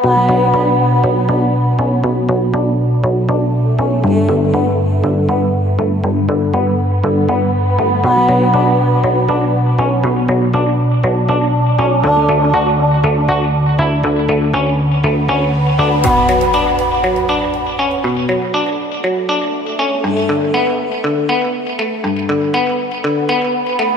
like